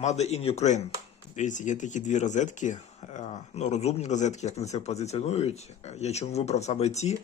Made in Ukraine. Дивіться, є такі дві розетки, е, ну, розумні розетки, як вони це позиціонують. Е, Я чому вибрав саме ці.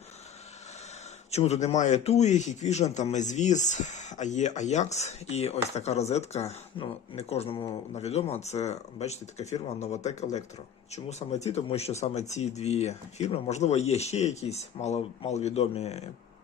Чому тут немає TUI, Hikvision, там Ezvis, а є Ajax і ось така розетка. Ну, не кожному навідомо, це, бачите, така фірма Novatec Electro. Чому саме ці? Тому що саме ці дві фірми, можливо, є ще якісь мало, маловідомі,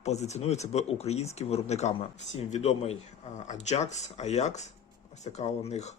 позиціонують себе українськими виробниками. Всім відомий Ajax, Ajax, ось така у них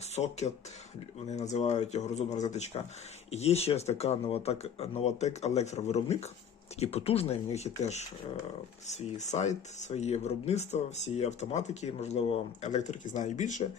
сокет, вони називають його розумна розеточка. І є ще ось така Novatec, Novatec Electro виробник. Такий потужний, в них є теж е, свій сайт, своє виробництво, всі автоматики, можливо, електрики знають більше.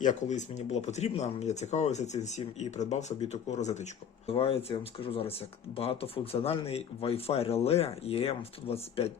Я колись мені було потрібно, я цікавився цим всім і придбав собі таку розеточку. Називається, я вам скажу зараз, як багатофункціональний Wi-Fi реле EM125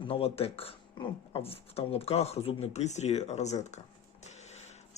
Novatec. Ну, а в, там в лапках розумний пристрій розетка.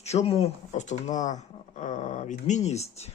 Чому основна е, відмінність?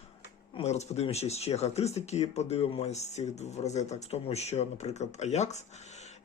Ми розподивимося ще характеристики, подивимось цих двох розеток в тому, що, наприклад, Ajax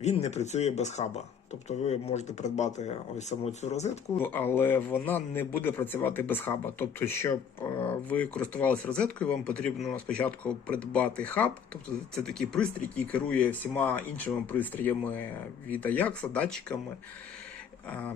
він не працює без хаба. Тобто ви можете придбати ось саму цю розетку, але вона не буде працювати без хаба. Тобто, щоб е, ви користувалися розеткою, вам потрібно спочатку придбати хаб, тобто це такий пристрій, який керує всіма іншими пристроями від Ajax, датчиками.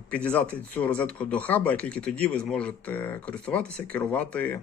Підв'язати цю розетку до хаба, і тільки тоді ви зможете користуватися, керувати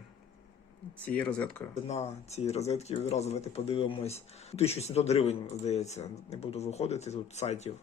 цією розеткою. На цій розетки відразу давайте подивимось. 1700 гривень, здається, не буду виходити тут сайтів.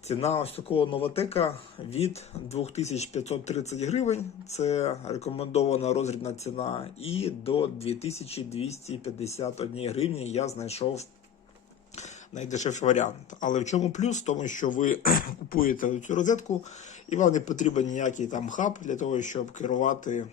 Ціна ось такого новотека від 2530 гривень. Це рекомендована розрібна ціна. І до 2251 гривні я знайшов найдешевший варіант. Але в чому плюс? Тому, що ви купуєте цю розетку, і вам не потрібен ніякий там хаб для того, щоб керувати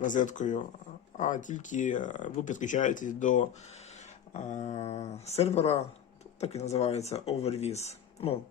розеткою, а тільки ви підключаєтесь до а, сервера, так і називається Overvis. Ну,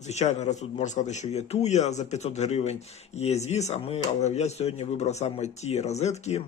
звичайно, раз тут можна сказати, що є Туя за 500 гривень, є звіз, а ми, але я сьогодні вибрав саме ті розетки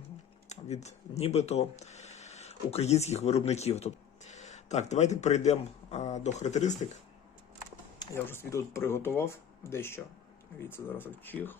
від нібито українських виробників. Так, давайте перейдемо до характеристик. Я вже свій тут приготував дещо. Дивіться, зараз чих.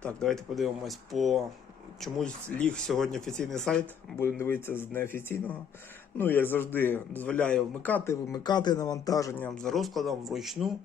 Так, давайте подивимось по чомусь ліг сьогодні офіційний сайт. Будемо дивитися з неофіційного. Ну, як завжди, дозволяю вмикати, вимикати навантаження за розкладом вручну,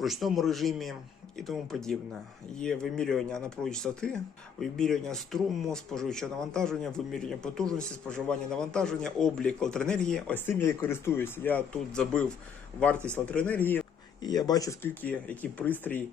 в ручному режимі і тому подібне. Є вимірювання напруги частоти, вимірювання струму, споживчого навантаження, вимірювання потужності, споживання навантаження, облік електроенергії. Ось цим я і користуюся. Я тут забив вартість електроенергії, і я бачу, скільки який пристрій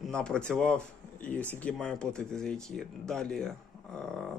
напрацював і скільки маю платити за які. Далі, е,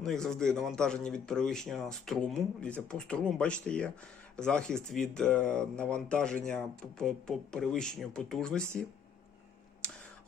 ну як завжди, навантаження від перевищення струму. Дивіться, по струму, бачите, є захист від е, навантаження по, перевищенню потужності.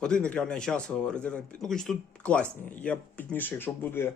Годинник реального часу, резервна ну, тут класні. Я пізніше, якщо буде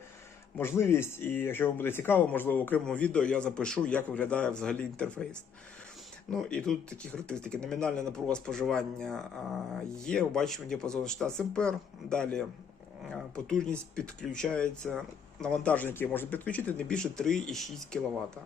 можливість, і якщо вам буде цікаво, можливо, в окремому відео я запишу, як виглядає взагалі інтерфейс. Ну і тут такі характеристики. Номінальна напруга споживання є, бачимо діапазон 16 ампер. Далі потужність підключається. Навантаження, яке можна підключити, не більше 3,6 кВт.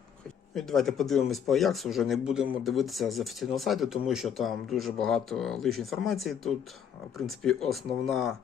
І давайте подивимось по Ajax, вже не будемо дивитися з офіційного сайту, тому що там дуже багато лишньої інформації. Тут, в принципі, основна,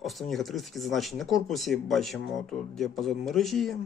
основні характеристики зазначені на корпусі. Бачимо тут діапазон мережі,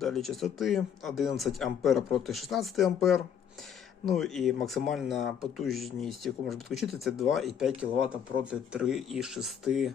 далі частоти 11 А проти 16 А. Ну і максимальна потужність, яку можна підключити, це 2,5 кВт проти 3,6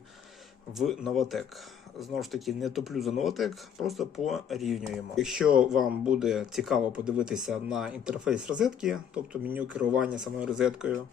в Novatec. Знову ж таки, не топлю за нотик, просто порівнюємо. Якщо вам буде цікаво подивитися на інтерфейс розетки, тобто меню керування самою розеткою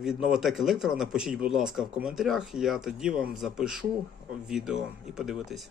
від Novatec Electro, напишіть, будь ласка, в коментарях. Я тоді вам запишу відео і подивитись.